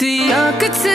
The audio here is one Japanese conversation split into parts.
強く強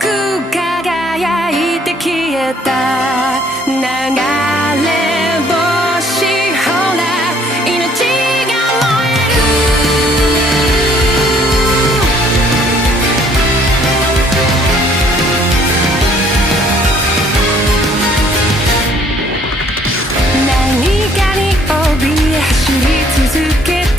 く輝いて消えた。流れ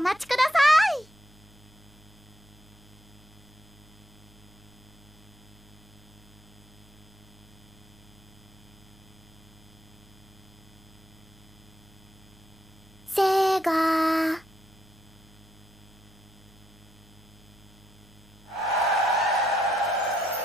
お待ちください。セガ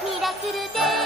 ミラクルで君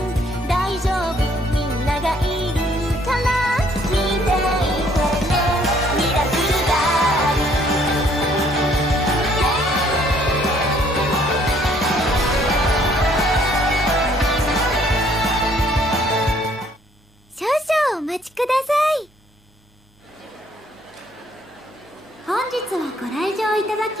ご来場いただき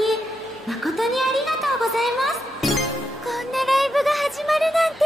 誠にありがとうございます。こんなライブが始まるなんて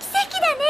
奇跡だね。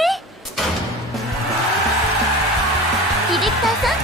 ディレクターさん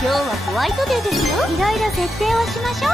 今日はホワイトデーですよ。いろいろ設定をしましょう。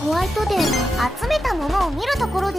ホワイトデーは集めたものを見るところ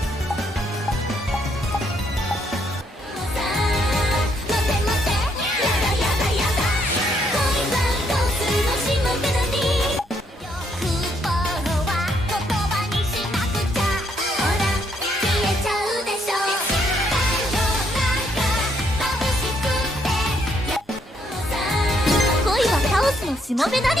しもべなり。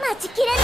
待ちきれない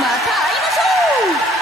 また会いましょう。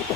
よ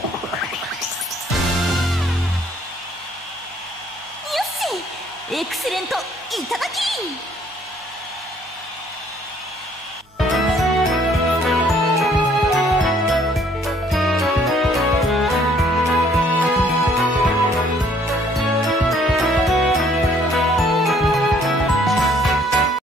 しエクセレントいただき